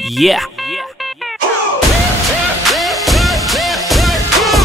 Yeah.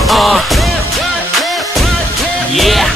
Uh. Yeah.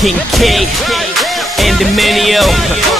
King Kay Andy Mineo.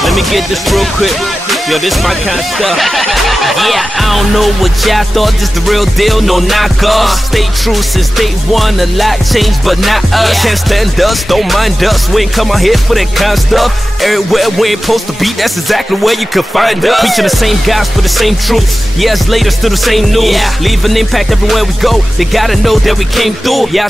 Let me get this real quick. Yo, this my kind of stuff. Yeah, I don't know what y'all thought, this the real deal, no knockoff. Uh-huh. Stay true since day one, a lot changed, but not us. Can't stand us, don't mind us. We ain't come out here for that kind of stuff. Everywhere we ain't supposed to be, that's exactly where you can find us. Preaching the same gospel, the same truth. Years later, still the same news. Leave an impact everywhere we go. They gotta know that we came through. Yeah, I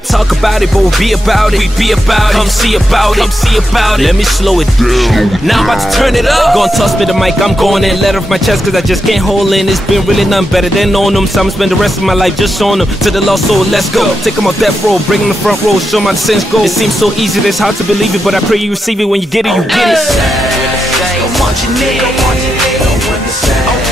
talk about it, but we'll be about it. We be about it. Come see about it. Come see about it. Let me slow it down. Now I'm about to turn it up. Gonna toss me the mic, I'm going in. Let off my chest, cause I just can't hold in. It's been really nothing better than knowing them. So I'ma spend the rest of my life just showing them to the lost soul. Let's go. Take them off that road, bring them the front row, show my sins go. It seems so easy, it's hard to believe it, but I pray you receive it. When you get it, you get it.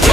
Yeah.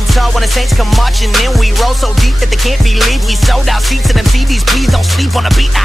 I've told when the Saints come marching in, we roll so deep that they can't believe we sold out seats to them CDs. Please don't sleep on the beat. I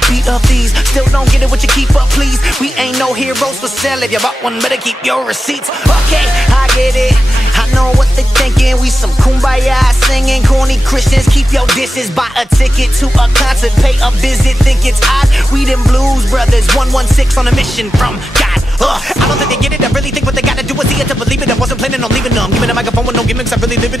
beat up these, still don't get it. What you keep up, please? We ain't no heroes for sale. If you bought one, better keep your receipts. Okay, I get it. I know what they thinking. We some kumbaya singing, corny Christians. Keep your disses. Buy a ticket to a concert, pay a visit. Think it's odd. We them blues brothers, 116 on a mission from God. Uh, I don't think they get it. I really think what they gotta do is see it to believe it. I wasn't planning on leaving them. Me the microphone with no gimmicks. I really live it.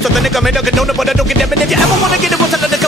So the nigga made a good know but I don't get. And if you ever wanna get it, we'll tell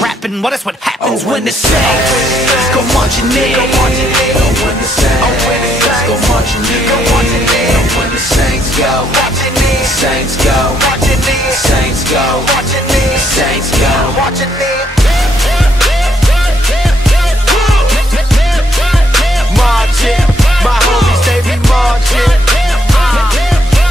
rapping. What is what happens when the saints go marching in? Go marching in. When the saints go. Go marching in. When the saints go. Saints go. Saints go. Saints go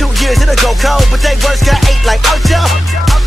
two years, it'll go cold. But they words got eight like Ocho.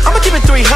I'ma give it 300.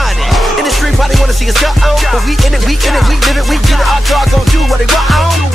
In the street, probably wanna see us go on. But we in it, we in it, we live it, we get it. Our God gon' do what they want on.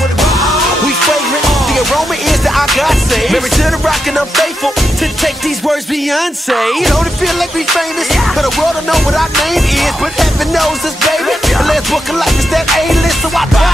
We fragrant, the aroma is that our God saved. Married to the rock and I'm faithful to take these words Beyonce. Don't it feel like we famous? But the world don't know what our name is. But heaven knows us, baby. The last book of life is that A-list, so I.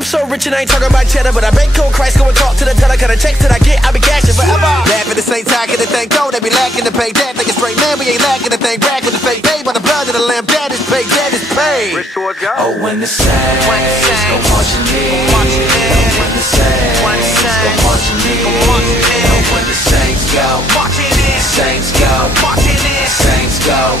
I'm rich and I ain't talking about cheddar, but I make cold Christ go and talk to the teller. Cut a checks that I get, I be cashing forever. Laugh at the same time, get the thing go. They be lacking to pay that. Think it's straight man, we ain't lacking the thing. Brag with the fake pay, but the blood of the lamb, that is paid, that is paid. Oh, when the saints go marching in. When the saints go marching in. Oh, when the saints go marching in. Saints go marching in. Saints go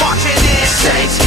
marching in. Saints